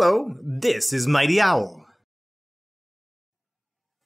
Hello, this is MightyOwl.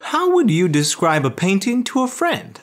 How would you describe a painting to a friend?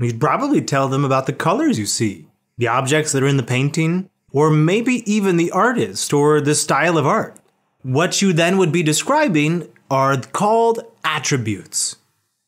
You'd probably tell them about the colors you see, the objects that are in the painting, or maybe even the artist or the style of art. What you then would be describing are called attributes.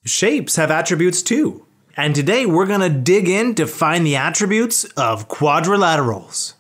Shapes have attributes too. And today we're going to dig in to find the attributes of quadrilaterals.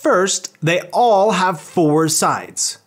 First, they all have four sides.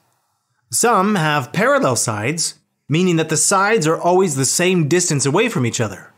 Some have parallel sides, meaning that the sides are always the same distance away from each other.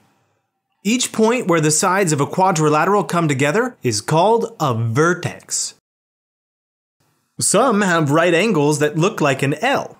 Each point where the sides of a quadrilateral come together is called a vertex. Some have right angles that look like an L.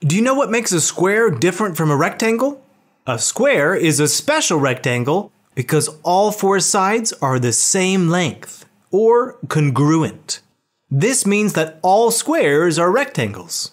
Do you know what makes a square different from a rectangle? A square is a special rectangle because all four sides are the same length, or congruent. This means that all squares are rectangles,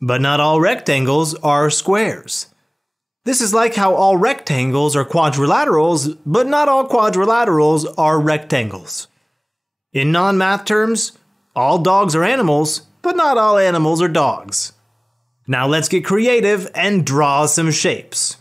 but not all rectangles are squares. This is like how all rectangles are quadrilaterals, but not all quadrilaterals are rectangles. In non math terms, all dogs are animals, but not all animals are dogs. Now let's get creative and draw some shapes.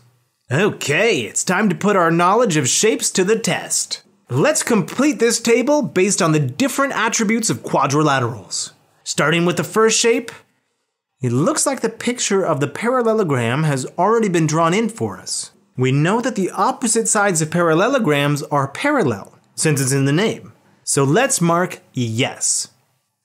Okay, it's time to put our knowledge of shapes to the test. Let's complete this table based on the different attributes of quadrilaterals. Starting with the first shape, it looks like the picture of the parallelogram has already been drawn in for us. We know that the opposite sides of parallelograms are parallel, since it's in the name. So let's mark yes.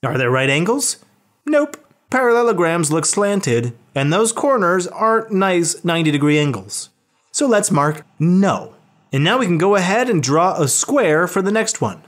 Are there right angles? Nope. Parallelograms look slanted, and those corners aren't nice 90 degree angles. So let's mark no. And now we can go ahead and draw a square for the next one.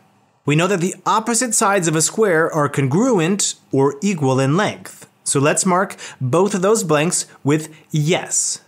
We know that the opposite sides of a square are congruent or equal in length. So let's mark both of those blanks with yes.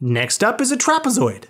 Next up is a trapezoid.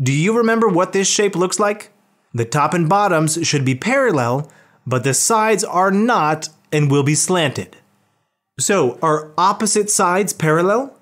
Do you remember what this shape looks like? The top and bottoms should be parallel, but the sides are not and will be slanted. So, are opposite sides parallel?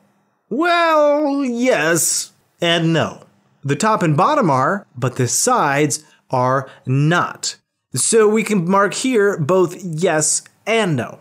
Well, yes, and no. The top and bottom are, but the sides are not. So we can mark here both yes and no.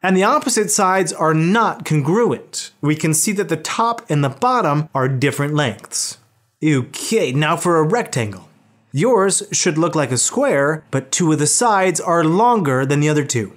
And the opposite sides are not congruent. We can see that the top and the bottom are different lengths. Okay, now for a rectangle. Yours should look like a square, but two of the sides are longer than the other two.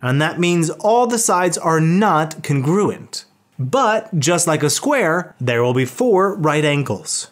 And that means all the sides are not congruent. But just like a square, there will be four right angles.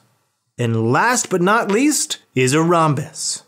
And last but not least is a rhombus.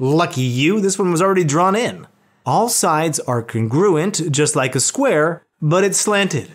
Lucky you, this one was already drawn in. All sides are congruent, just like a square, but it's slanted.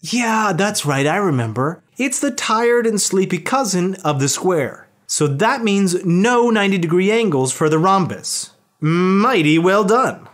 Yeah, that's right, I remember. It's the tired and sleepy cousin of the square. So that means no 90 degree angles for the rhombus. Mighty well done.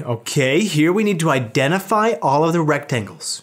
Okay, here we need to identify all of the rectangles.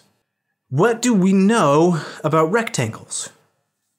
What do we know about rectangles?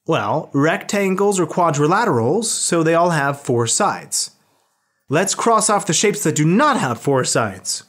Well, rectangles are quadrilaterals, so they all have four sides. Let's cross off the shapes that do not have four sides.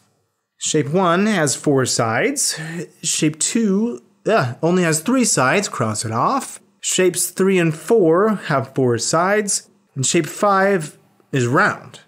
Shape 1 has four sides. Shape 2 uh, only has three sides, cross it off. Shapes 3 and 4 have four sides. And shape 5 is round.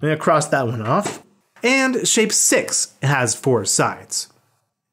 I'm going to cross that one off. And shape 6 has four sides.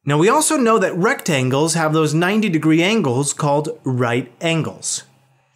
Now we also know that rectangles have those 90 degree angles called right angles.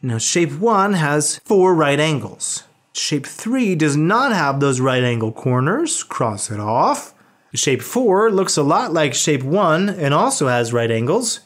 Now shape 1 has four right angles. Shape 3 does not have those right angle corners, cross it off. Shape 4 looks a lot like shape 1 and also has right angles.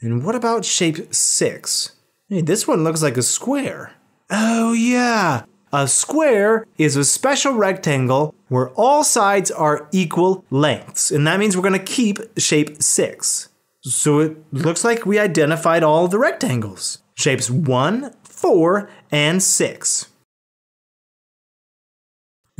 And what about shape 6? Hey, this one looks like a square. Oh yeah, a square is a special rectangle where all sides are equal lengths, and that means we're going to keep shape 6. So it looks like we identified all the rectangles. Shapes 1, 4, and 6.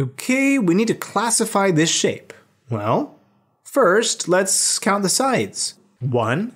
Okay, we need to classify this shape. Well, first, let's count the sides. One,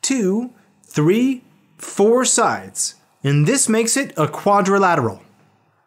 two, three, four sides. And this makes it a quadrilateral.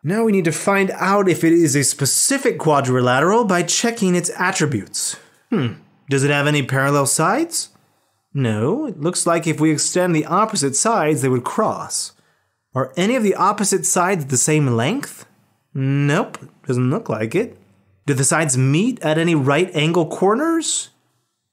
Now we need to find out if it is a specific quadrilateral by checking its attributes. Hmm, does it have any parallel sides? No, it looks like if we extend the opposite sides, they would cross. Are any of the opposite sides the same length? Nope, doesn't look like it. Do the sides meet at any right angle corners?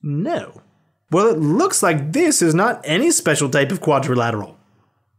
No. Well, it looks like this is not any special type of quadrilateral.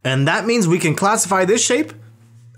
And that means we can classify this shape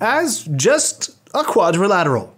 as just a quadrilateral.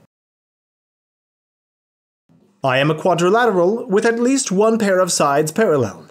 I am a quadrilateral with at least one pair of sides parallel.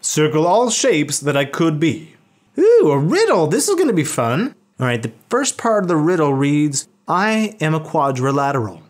Circle all shapes that I could be. Ooh, a riddle! This is going to be fun. All right, the first part of the riddle reads I am a quadrilateral.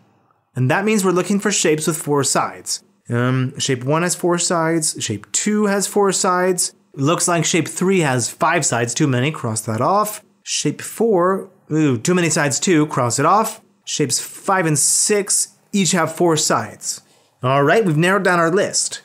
And that means we're looking for shapes with four sides. Um, shape 1 has four sides, shape 2 has four sides. Looks like shape 3 has five sides, too many, cross that off. Shape 4, ooh, too many sides too, cross it off. Shapes 5 and 6 each have four sides. All right, we've narrowed down our list.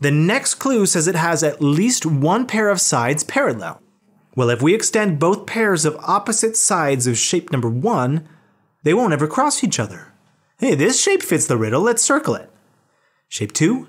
The next clue says it has at least one pair of sides parallel. Well, if we extend both pairs of opposite sides of shape number one, they won't ever cross each other. Hey, this shape fits the riddle, let's circle it. Shape two,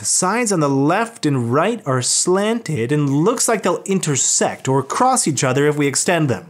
the sides on the left and right are slanted and looks like they'll intersect or cross each other if we extend them.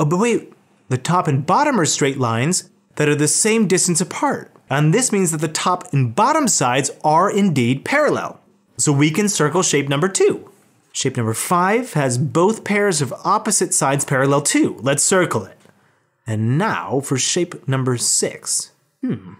Oh, but wait, the top and bottom are straight lines that are the same distance apart. And this means that the top and bottom sides are indeed parallel. So we can circle shape number two. Shape number five has both pairs of opposite sides parallel too. Let's circle it. And now for shape number six. Hmm.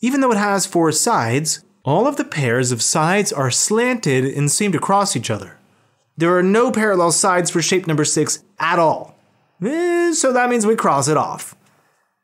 Even though it has four sides, all of the pairs of sides are slanted and seem to cross each other. There are no parallel sides for shape number six at all. Eh, so that means we cross it off.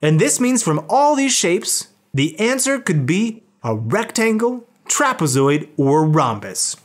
And this means from all these shapes, the answer could be a rectangle, trapezoid, or rhombus.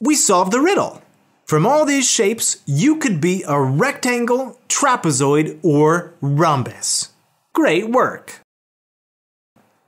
We solved the riddle. From all these shapes, you could be a rectangle, trapezoid, or rhombus. Great work!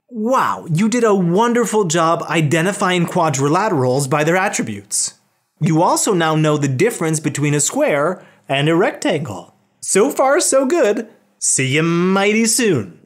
Wow, you did a wonderful job identifying quadrilaterals by their attributes. You also now know the difference between a square and a rectangle. So far, so good. See you mighty soon.